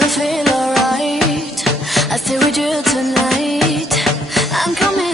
I feel alright. I stay with you tonight. I'm coming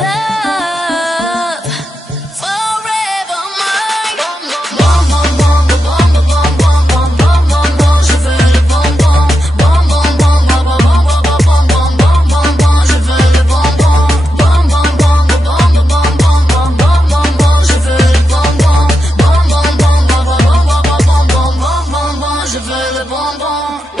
je veux le bonbon.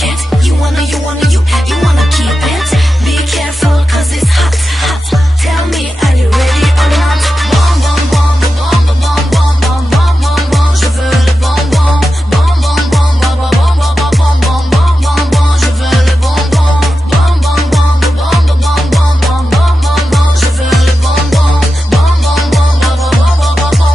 like it. You wanna, you wanna, you